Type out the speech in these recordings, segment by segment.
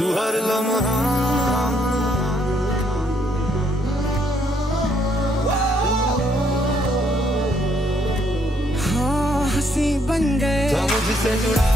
तू हर लम्हा। हाँ हँसी बन गए। मुझसे जुड़ा।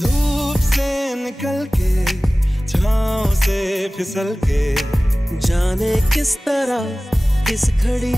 धूप से निकल के छाँव से फिसल के जाने किस तरह किस घड़ी?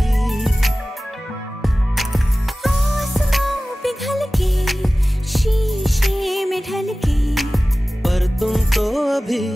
पिघल के शीशे में ढल के पर तुम तो अभी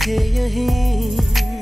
थे यहीं।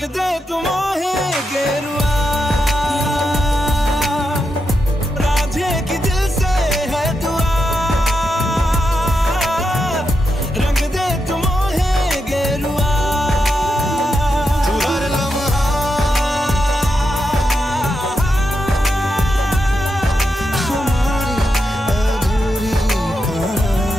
रंग दे तुम है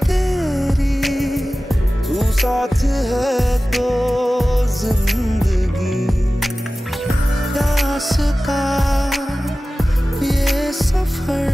तेरी, तू साथ है तो ज़िंदगी। प्यास का ये सफ़र,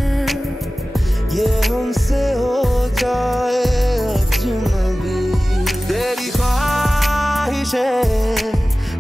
ये हमसे हो जाए अजनबी। तेरी ख्वाहिश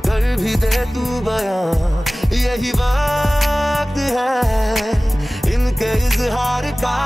कर भी दे तू बयां। यही वक्त है, इनके इजहार का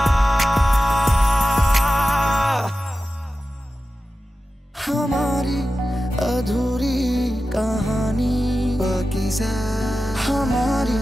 चीज़ें। हमारी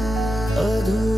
अधूरी